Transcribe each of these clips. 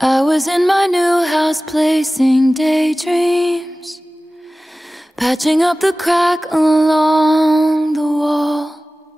I was in my new house placing daydreams, patching up the crack along the wall.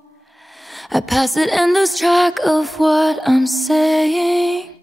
I pass it and lose track of what I'm saying.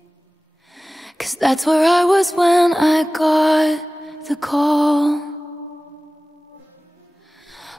Cause that's where I was when I got the call.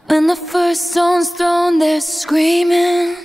When the first stone's thrown, they're screaming.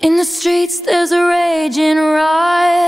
In the streets there's a raging riot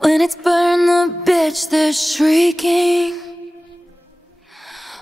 When it's burned the bitch they're shrieking.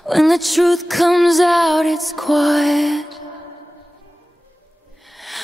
When the truth comes out it's quiet.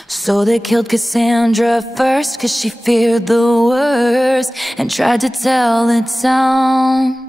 So they killed Cassandra first Cause she feared the worst And tried to tell the town.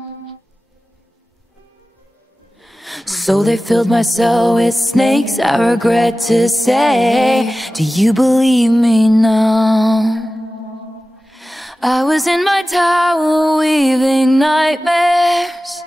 So they filled my cell with snakes I regret to say. Do you believe me now? In my tower weaving nightmares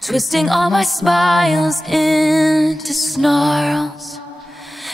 Twisting all my smiles into snarls.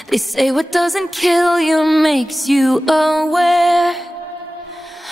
They say what doesn't kill you makes you aware.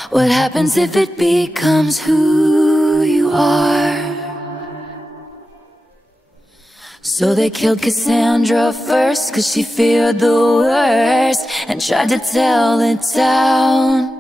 What happens if it becomes who you are? So they killed Cassandra first Cause she feared the worst And tried to tell the town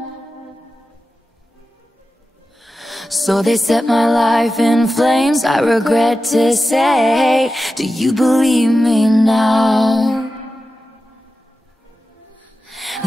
So they set my life in flames I regret to say. Do you believe me now?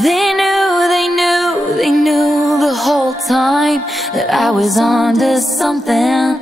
They knew, they knew, they knew the whole time That I was onto something.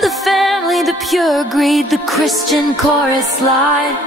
The family, the pure greed, the Christian chorus line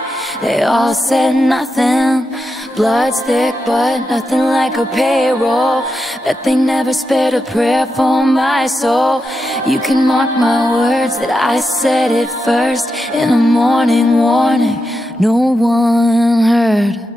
They all said nothing Blood's thick but nothing like a payroll. That they never spared a prayer for my soul. You can mark my words that I said it first. In a morning warning no one heard.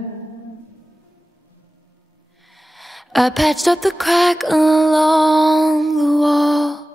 I patched up the crack along the wall.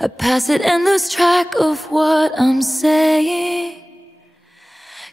I pass it and lose track of what I'm saying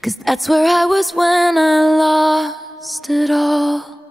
Cause that's where I was when I lost it all.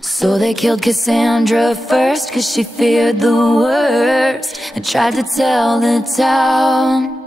So they killed Cassandra first Cause she feared the worst And tried to tell the town.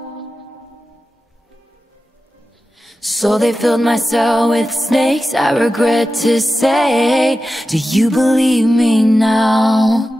So they filled my cell with snakes I regret to say. Do you believe me now?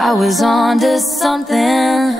I was on to something.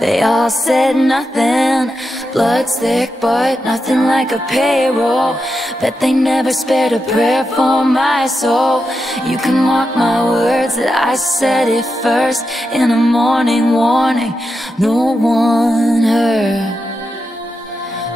They all said nothing. Blood's thick but nothing like a payroll. Bet they never spared a prayer for my soul. You can mark my words that I said it first. In a morning warning No one heard.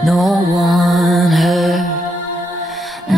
No one heard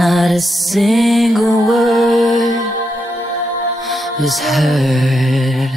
Not a single word was heard.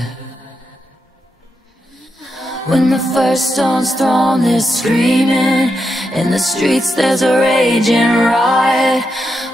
When the first stone's thrown, they're screaming. In the streets there's a raging riot.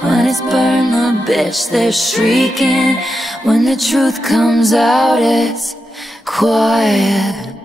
When it's burned the bitch, they're shrieking. When the truth comes out, it's quiet.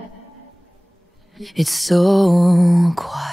It's so quiet